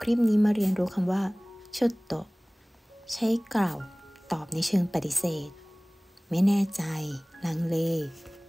คลิปนี้มาเรียนรู้คำว่าชดโตะใช้กล่าวตอบในเชิงปฏิเสธ ไม่แน่ใจ ลังเล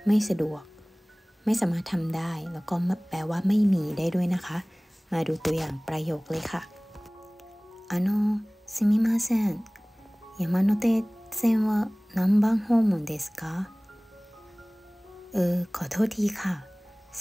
ไม่สะดวก ไม่สามารถทำได้ แล้วก็แปลว่าไม่มีได้ด้วยนะคะ มาดูตัวอย่างประโยคเลยค่ะあのすみません山手線は何番ホームですかเออ ขอโทษทีค่ะ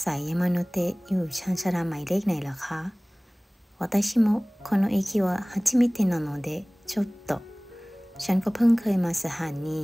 สายยามาโนเตะอยู่ชานชาราหมายเลขไหนเหรอคะ 私もこの駅は初めてなのでちょっとฉันก็เพิ่งเคยมาสถานี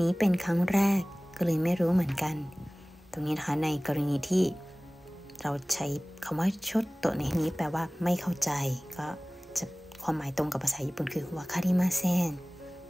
นี้เป็นครั้งแรกก็เลยไม่รู้เหมือนกัน ตรงนี้นะคะในกรณีที่ เราใช้คำว่าชดโตะในนี้แปลว่าไม่เข้าใจ ก็จะความหมายตรงกับภาษาญี่ปุ่นคือวาคาริมาเซน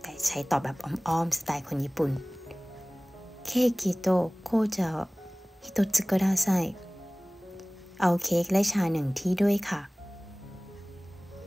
แต่ใช้ตอบแบบอ้อมๆสไตล์คนญี่ปุ่นเคกิโตโคจาฮิโตสึกุระไซเอาเค้กและชาหนึ่งที่ด้วยค่ะ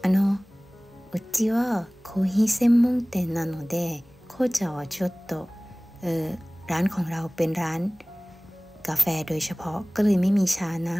あのうちはコーヒー専門店なので紅茶はちょっとเออร้านของเราเป็นร้านกาแฟโดยเฉพาะก็เลยไม่มีชานะ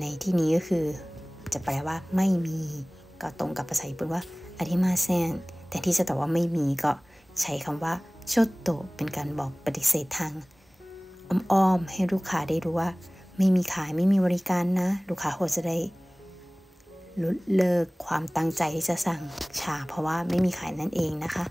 ในที่นี้ก็คือ จะแปลว่าไม่มีก็ตรงกับภาษาญี่ปุ่นว่าอาริมาเซนแต่ที่จะตอบว่าไม่มีก็ใช้คำว่าชดโตเป็นการบอกปฏิเสธทางอ้อมๆให้ลูกค้าได้รู้ว่า ไม่มีขายไม่มีบริการนะ ลูกค้าโหจะได้ ลดเลิกความตั้งใจที่จะสั่งชา เพราะว่าไม่มีขายนั่นเองนะคะ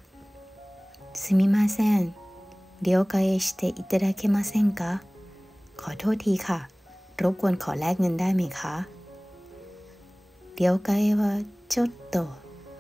สมิすみません了解していただけませんかขอโทษทีค่ะ รบกวนขอแลกเงินได้ไหมคะเดี๋ยวไกว่าจดโต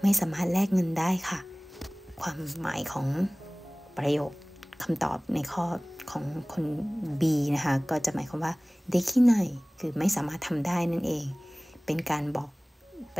ไม่สามารถแลกเงินได้ค่ะ ความหมายของประโยคคำตอบในข้อของคน B นะคะ ก็จะหมายความว่าเด็กที่ไหนคือไม่สามารถทำได้นั่นเอง เป็นการบอก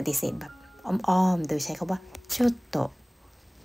ฏิเสธแบบอ้อมๆ โดยใช้คำว่าชุดโตะ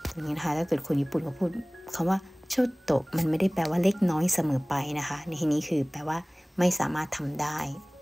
ตรงนี้นะคะถ้าเกิดคนญี่ปุ่นเขาพูดคำว่าชุดโตะมันไม่ได้แปลว่าเล็กน้อยเสมอไปนะคะ ในที่นี้คือแปลว่าไม่สามารถทำได้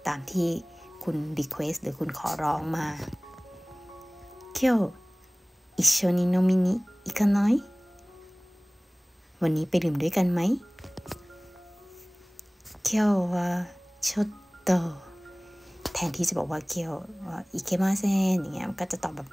ตามที่คุณ request หรือคุณขอร้องมา今日一緒に飲みに行かない วันนี้ไปดื่มด้วยกันไหมเคียวว่าชุดโต นที่จะบอกว่าเกียวว่าอิเคมาเซนอย่างเงี้ยก็จะตอบแบบ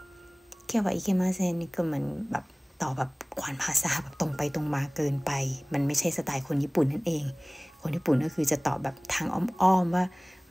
今日は行けません นี่ก็เหมือนแบบตอบแบบขวานผ่าซากแบบตรงไปตรงมาเกินไป มันไม่ใช่สไตล์คนญี่ปุ่นนั่นเอง คนญี่ปุ่นก็คือจะตอบแบบทางอ้อมๆว่า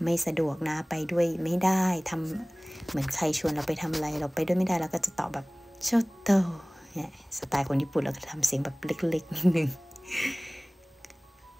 ไม่สะดวกนะไปด้วยไม่ได้ทำเหมือนใครชวนเราไปทำอะไร เราไปด้วยไม่ได้เราก็จะตอบแบบโชโตเนี่ยสไตล์คนญี่ปุ่นเราก็ทำเสียงแบบเล็กๆนิดนึง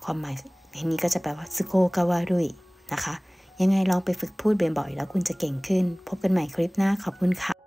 ความหมายในนี้ก็จะแปลว่าสโกกาวารุยนะคะ ยังไงลองไปฝึกพูดบ่อยๆ แล้วคุณจะเก่งขึ้น พบกันใหม่คลิปหน้าขอบคุณค่ะ